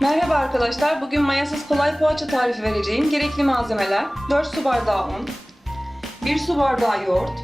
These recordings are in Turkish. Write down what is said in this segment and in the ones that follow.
Merhaba arkadaşlar. Bugün mayasız kolay poğaça tarifi vereceğim. Gerekli malzemeler 4 su bardağı un, 1 su bardağı yoğurt,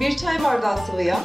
1 çay bardağı sıvı yağ,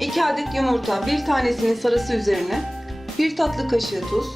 2 adet yumurta, bir tanesinin sarısı üzerine, 1 tatlı kaşığı tuz,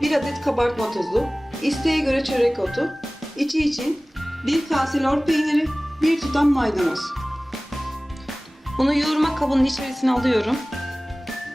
1 adet kabartma tozu, isteğe göre çörek otu, içi için 1 kase lor peyniri, 1 tutam maydanoz. Bunu yoğurma kabının içerisine alıyorum.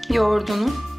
Yoğurdunu.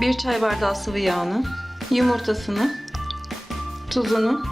1 çay bardağı sıvı yağını, yumurtasını, tuzunu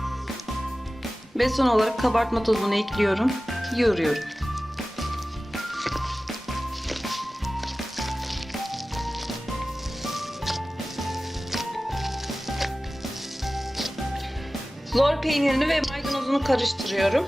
ve son olarak kabartma tozunu ekliyorum. Yoğuruyorum. Lor peynirini ve maydanozunu karıştırıyorum.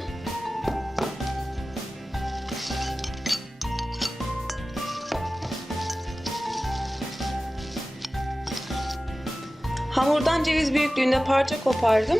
Hamurdan ceviz büyüklüğünde parça kopardım.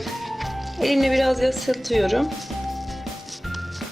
Elimle biraz ısıtıyorum.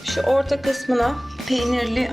Şu orta kısmına peynirli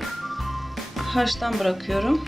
harçtan bırakıyorum.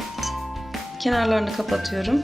Kenarlarını kapatıyorum.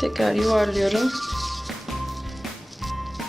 Tekrar yuvarlıyorum.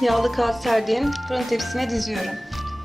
Yağlı kağıt serdiğim fırın tepsisine diziyorum.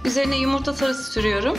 Üzerine yumurta sarısı sürüyorum.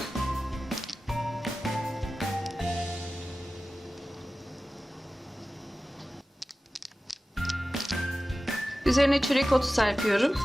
Üzerine çörek otu serpiyorum.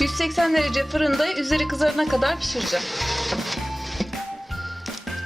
180 derece fırında üzeri kızarana kadar pişireceğim.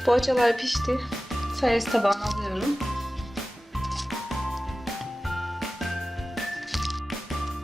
Poğaçalar pişti. Servis tabağına alıyorum.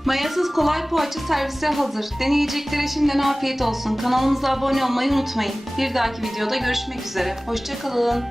Mayasız kolay poğaça servise hazır. Deneyeceklere şimdiden afiyet olsun. Kanalımıza abone olmayı unutmayın. Bir dahaki videoda görüşmek üzere. Hoşçakalın.